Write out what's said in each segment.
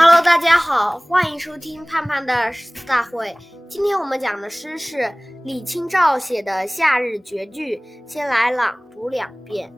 Hello，大家好，欢迎收听盼盼的诗词大会。今天我们讲的诗是李清照写的《夏日绝句》，先来朗读两遍。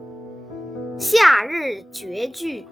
《夏日绝句》，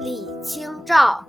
李清照。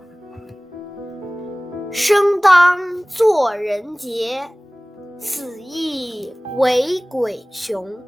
生当作人杰，死亦为鬼雄。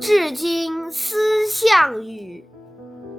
至今思项羽，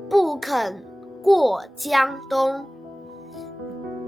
不肯过江东。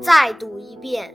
再读一遍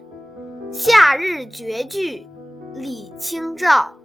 《夏日绝句》，李清照。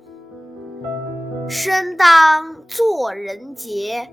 生当作人杰，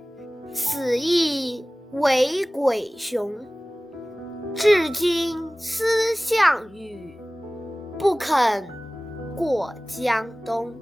死亦为鬼雄。至今思项羽，不肯过江东。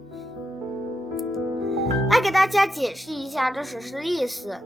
来给大家解释一下这首诗的意思。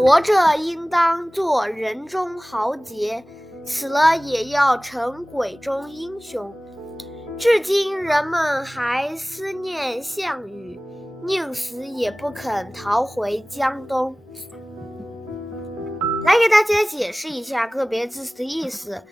活着应当做人中豪杰，死了也要成鬼中英雄。至今人们还思念项羽，宁死也不肯逃回江东。来给大家解释一下个别字词的意思：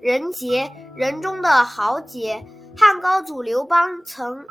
人杰，人中的豪杰。汉高祖刘邦曾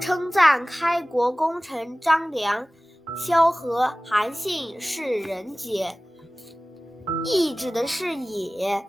称赞开国功臣张良。萧何、韩信是人杰，义指的是也；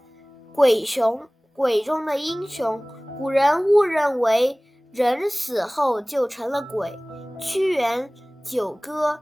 鬼雄，鬼中的英雄。古人误认为人死后就成了鬼。屈原《九歌》：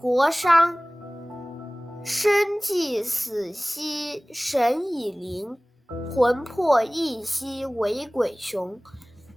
国殇，生既死兮神已灵，魂魄亦兮为鬼雄。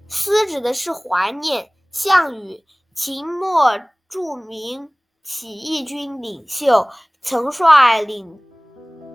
思指的是怀念项羽，秦末。著名起义军领袖，曾率领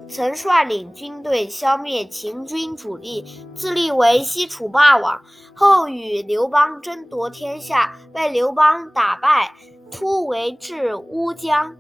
曾率领军队消灭秦军主力，自立为西楚霸王。后与刘邦争夺天下，被刘邦打败，突围至乌江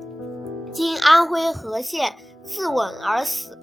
（今安徽和县），自刎而死。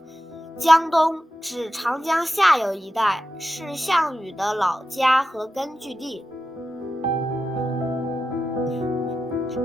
江东指长江下游一带，是项羽的老家和根据地。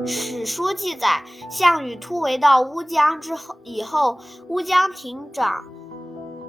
史书记载，项羽突围到乌江之后，以后乌江亭长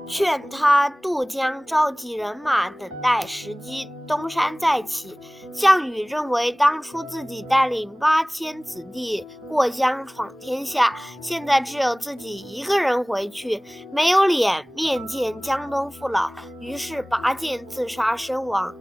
劝他渡江，召集人马，等待时机东山再起。项羽认为当初自己带领八千子弟过江闯天下，现在只有自己一个人回去，没有脸面见江东父老，于是拔剑自杀身亡。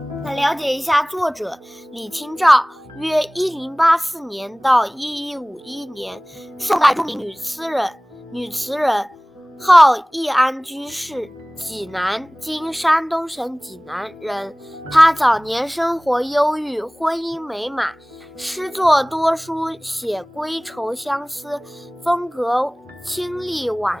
来了解一下作者李清照，约一零八四年到一一五一年，宋代著名女词人。女词人，号易安居士，济南（今山东省济南）人。她早年生活忧郁，婚姻美满，诗作多书写归愁相思，风格清丽婉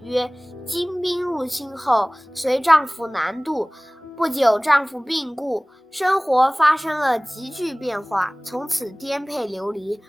约。金兵入侵后，随丈夫南渡。不久，丈夫病故，生活发生了急剧变化，从此颠沛流离。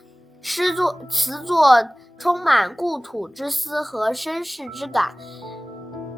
诗作词作充满故土之思和身世之感，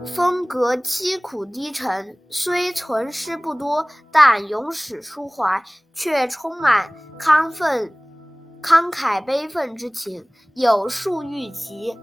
风格凄苦低沉。虽存诗不多，但咏史抒怀，却充满亢奋、慷慨悲愤之情，有数欲集。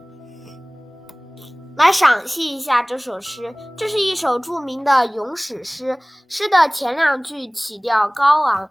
来赏析一下这首诗，这是一首著名的咏史诗。诗的前两句起调高昂，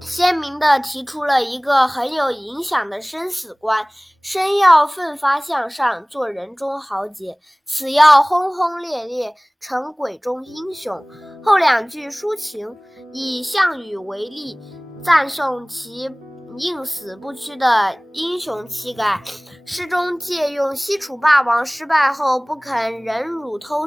鲜明地提出了一个很有影响的生死观：生要奋发向上，做人中豪杰；死要轰轰烈烈，成鬼中英雄。后两句抒情，以项羽为例，赞颂其。宁死不屈的英雄气概，诗中借用西楚霸王失败后不肯忍辱偷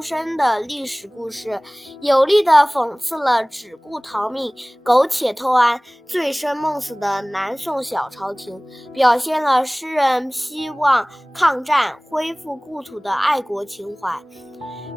生的历史故事，有力地讽刺了只顾逃命、苟且偷安、醉生梦死的南宋小朝廷，表现了诗人希望抗战、恢复故土的爱国情怀。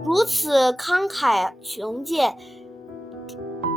如此慷慨雄健。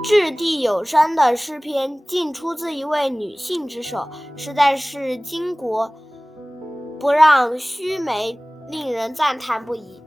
掷地有声的诗篇，竟出自一位女性之手，实在是巾帼不让须眉，令人赞叹不已。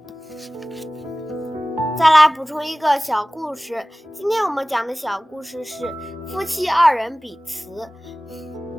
再来补充一个小故事，今天我们讲的小故事是夫妻二人比词。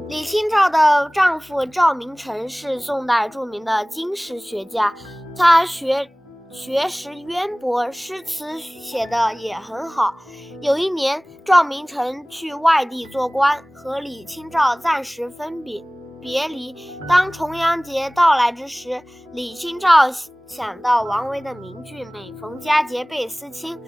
李清照的丈夫赵明诚是宋代著名的经史学家，他学学识渊博，诗词写的也很好。有一年，赵明诚去外地做官，和李清照暂时分别别离。当重阳节到来之时，李清照想到王维的名句“每逢佳节倍思亲”，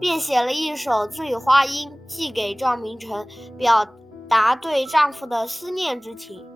便写了一首《醉花阴》，寄给赵明诚，表。达对丈夫的思念之情。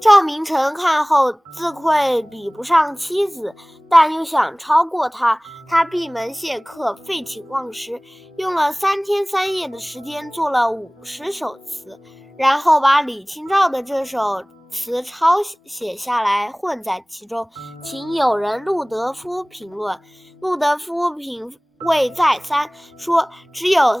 赵明诚看后自愧比不上妻子，但又想超过她，他闭门谢客，废寝忘食，用了三天三夜的时间做了五十首词，然后把李清照的这首词抄写下来，混在其中，请友人陆德夫评论。陆德夫评。未再三说只有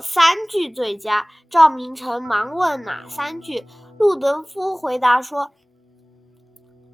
三句最佳，赵明诚忙问哪三句，陆德夫回答说：“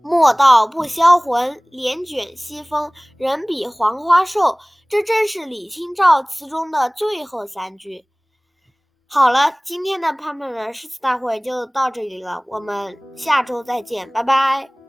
莫道不销魂，帘卷西风，人比黄花瘦。”这正是李清照词中的最后三句。好了，今天的胖胖的诗词大会就到这里了，我们下周再见，拜拜。